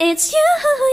It's you,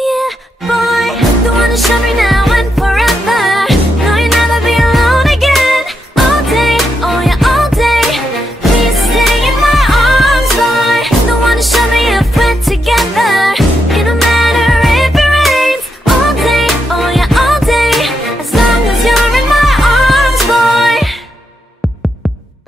yeah, boy. The one who show me now and forever. No, you'll never be alone again. All day, oh yeah, all day. Please stay in my arms, boy. The one to show me if we're together. It don't matter if it rains. All day, oh yeah, all day. As long as you're in my arms, boy.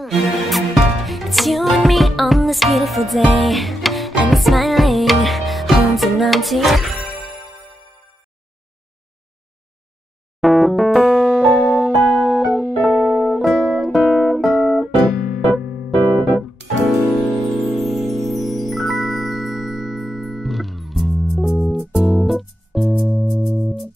Mm. It's you and me on this beautiful day,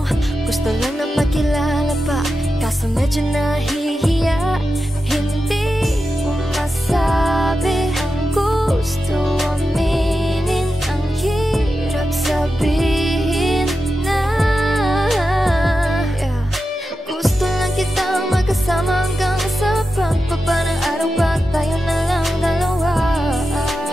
mo Gusto lang na makilala pa Kaso medyo nahihiya. Hindi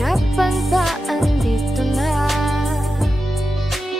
nang pahirapan pa, andito na?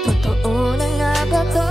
Totoo na nga ba to?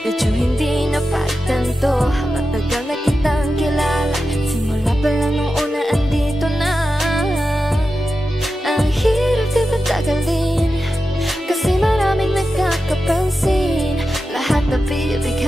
Medyo hindi napagtanto. Matagal na kitang kilala. Simula pa lang nung una andito na. Ang hirap di patagalin Kasi maraming nagkakapansin. Lahat na bibighani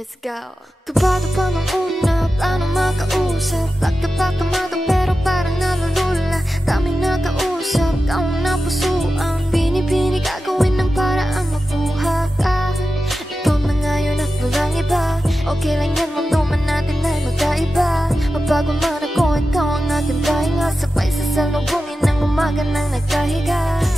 Let's go. Kabado pa nung una Plano makausap Bakit pa kamado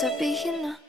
Sabihin na.